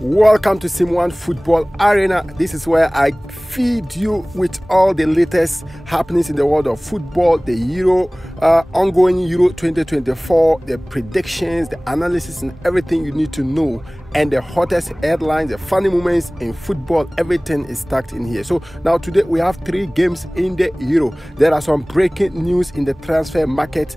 Welcome to Sim1 Football Arena. This is where I feed you with all the latest happenings in the world of football, the Euro, uh, ongoing Euro 2024, the predictions, the analysis, and everything you need to know. And the hottest headlines, the funny moments in football, everything is stacked in here. So now today we have three games in the Euro. There are some breaking news in the transfer market.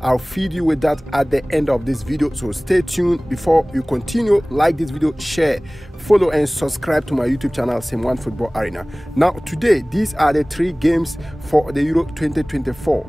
I'll feed you with that at the end of this video. So stay tuned. Before you continue, like this video, share follow and subscribe to my youtube channel sim1 football arena now today these are the three games for the euro 2024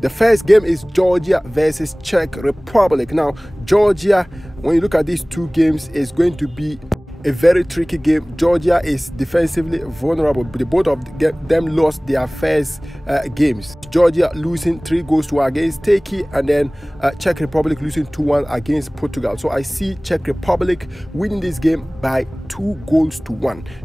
the first game is Georgia versus Czech Republic. Now, Georgia, when you look at these two games, it's going to be a very tricky game. Georgia is defensively vulnerable. But both of them lost their first uh, games. Georgia losing three goals to one against Turkey, and then uh, Czech Republic losing 2-1 against Portugal. So I see Czech Republic winning this game by two goals to one.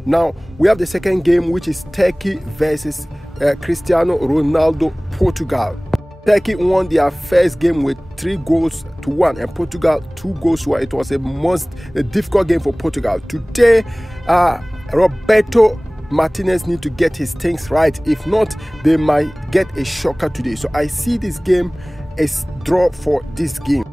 Now we have the second game, which is Turkey versus uh, Cristiano Ronaldo, Portugal. Turkey won their first game with three goals to one, and Portugal two goals to one. It was a most difficult game for Portugal. Today, uh, Roberto Martinez need to get his things right. If not, they might get a shocker today. So I see this game as draw for this game.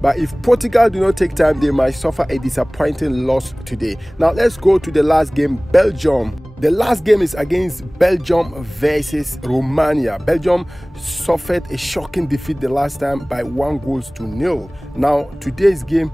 But if Portugal do not take time, they might suffer a disappointing loss today. Now let's go to the last game, Belgium the last game is against Belgium versus Romania. Belgium suffered a shocking defeat the last time by one goals to nil. Now today's game,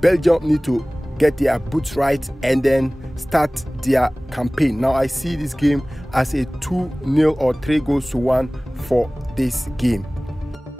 Belgium need to get their boots right and then start their campaign. Now I see this game as a 2-0 or 3 goals to 1 for this game.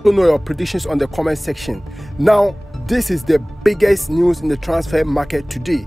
Don't know your predictions on the comment section. Now this is the biggest news in the transfer market today.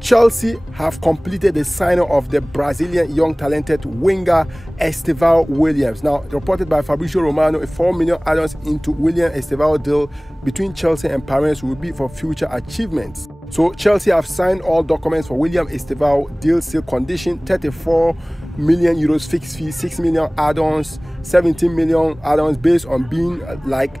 Chelsea have completed the signing of the Brazilian young talented winger Estevão Williams. Now, reported by Fabrizio Romano, a 4 million add-ons into William Estevão deal between Chelsea and Palmeiras will be for future achievements. So Chelsea have signed all documents for William Estevão deal still condition 34 million euros fixed fee, 6 million add-ons, 17 million add-ons based on being like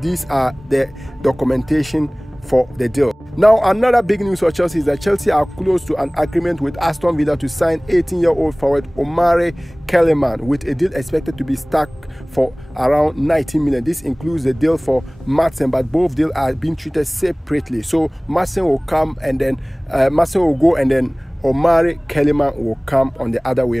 these are the documentation for the deal. Now, another big news for Chelsea is that Chelsea are close to an agreement with Aston Villa to sign 18-year-old forward Omari Kellerman with a deal expected to be stuck for around 19 million. This includes the deal for Maatsen, but both deals are being treated separately. So Maatsen will come and then uh, Maatsen will go and then Omari Kellerman will come on the other way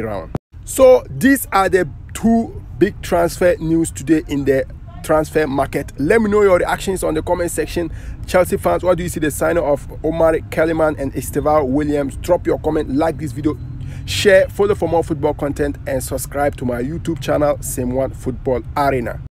around. So these are the two big transfer news today in the transfer market. Let me know your reactions on the comment section. Chelsea fans, what do you see the signing of Omar Kellerman and Estevão Williams? Drop your comment, like this video, share, follow for more football content, and subscribe to my YouTube channel, Sim1 Football Arena.